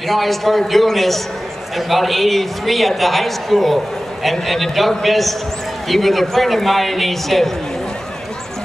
You know, I started doing this in about 83 at the high school. And, and Doug Best, he was a friend of mine, and he said,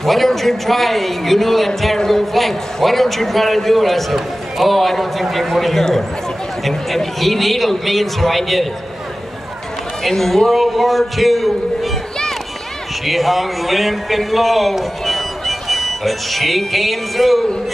why don't you try, you know that tattered old flag, why don't you try to do it? I said, oh, I don't think they want to hear it. And, and he needled me, and so I did it. In World War II, she hung limp and low, but she came through.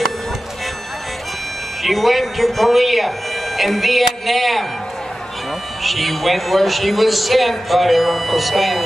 She went to Korea and Vietnam. She went where she was sent by her Uncle Sam.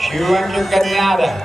She went to Grenada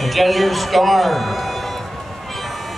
and Desert Storm.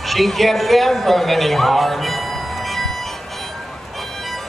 She kept them from any harm.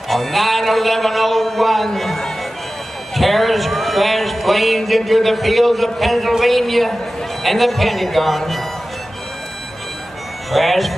On 9-11-01, terrorists crashed planes into the fields of Pennsylvania and the Pentagon. Crashed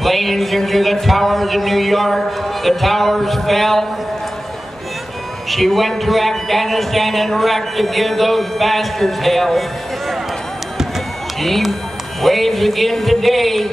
planes into the towers in New York. The towers fell. She went to Afghanistan and Iraq to give those bastards hell. She waves again today,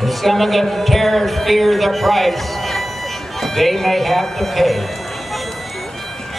and some of the terrorists fear the price they may have to pay.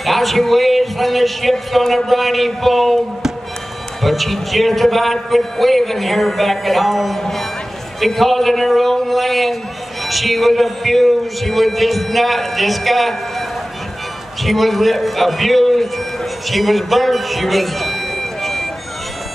Now she waves from the ships on the briny foam, but she just about quit waving here back at home. Because in her own land, she was abused, she was just not, just got she was abused, she was burnt, she was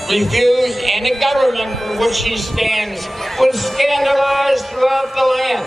refused, and the government for which she stands was scandalized throughout the land.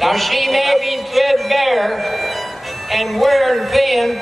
Now she may be threadbare and wearing thin,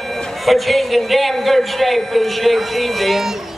but she's in damn good shape for the shape she's in.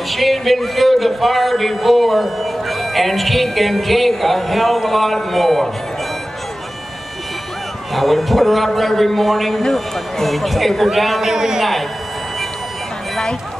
And she's been through the fire before, and she can take a hell of a lot more. Now we put her up every morning, and we take her down every night.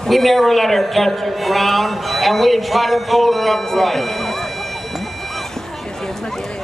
We never let her touch the ground, and we try to fold her up right.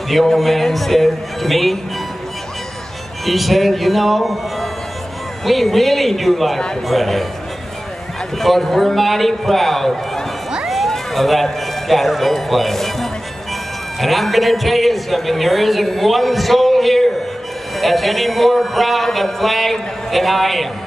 The old man said to me, he said, you know, we really do like the flag, because we're mighty proud of that tattered old flag. And I'm going to tell you something, there isn't one soul here that's any more proud of the flag than I am.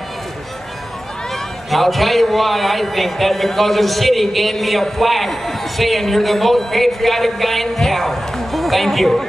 And I'll tell you why I think that because the city gave me a plaque saying you're the most patriotic guy in town. Thank you.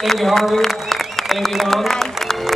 Thank you, Harvey. Thank you, Don.